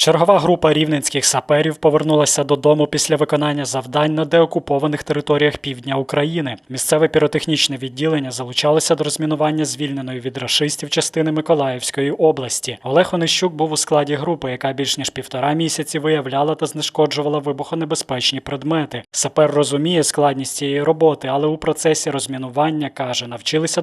Чергова група рівненських саперів повернулася додому після виконання завдань на деокупованих територіях півдня України. Місцеве піротехнічне відділення залучалося до розмінування звільненої від рашистів частини Миколаївської області. Олег Онищук був у складі групи, яка більш ніж півтора місяці виявляла та знешкоджувала вибухонебезпечні предмети. Сапер розуміє складність цієї роботи, але у процесі розмінування каже, навчилися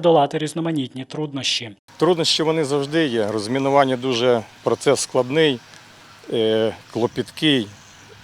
долати різноманітні труднощі. Труднощі вони завжди є. Розмінування дуже процес складний, клопіткий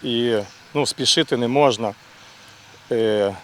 і ну, спішити не можна. Е,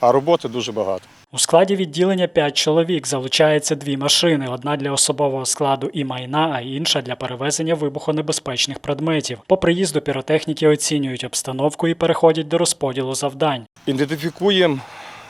А роботи дуже багато. У складі відділення 5 чоловік залучається дві машини: одна для особового складу і майна, а інша для перевезення вибухонебезпечних предметів. По приїзду піротехніки оцінюють обстановку і переходять до розподілу завдань. Ідентифікуємо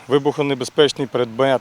вибухонебезпечний предмет.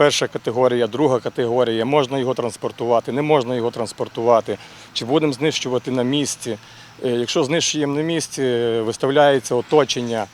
Перша категорія, друга категорія. Можна його транспортувати, не можна його транспортувати. Чи будемо знищувати на місці. Е, Якщо знищуємо на місці, е, виставляється оточення.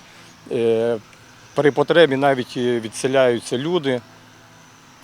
Е, При потребі навіть відселяються люди,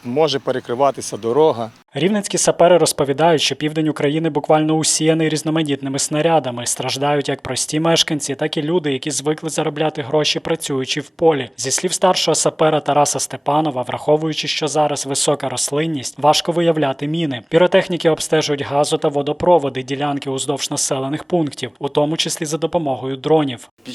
може перекриватися дорога. Рівненські сапери розповідають, що південь України буквально усіяний різноманітними снарядами. Страждають як прості мешканці, так і люди, які звикли заробляти гроші, працюючи в полі. Зі слів старшого сапера Тараса Степанова, враховуючи, що зараз висока рослинність, важко виявляти міни. Піротехніки обстежують газу та водопроводи, ділянки уздовж населених пунктів, у тому числі за допомогою дронів. Під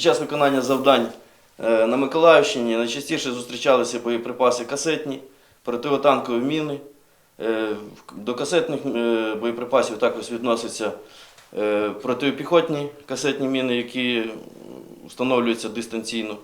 час виконання завдань е, на Миколаївщині найчастіше зустрічалися боєприпаси касетні, противотанкові міни. Е, До касетних е, боєприпасів також відносяться е, протипіхотні касетні міни, які встановлюються дистанційно.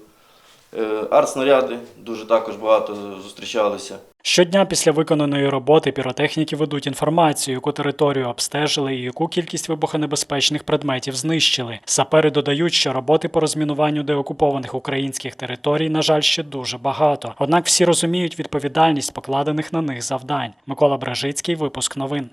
Е, Артснаряди дуже також багато зустрічалися. Щодня після виконаної роботи піротехніки ведуть інформацію, яку територію обстежили і яку кількість вибухонебезпечних предметів знищили. Сапери додають, що роботи по розмінуванню деокупованих українських територій, на жаль, ще дуже багато. Однак всі розуміють відповідальність покладених на них завдань. Микола Бражицький, випуск новин.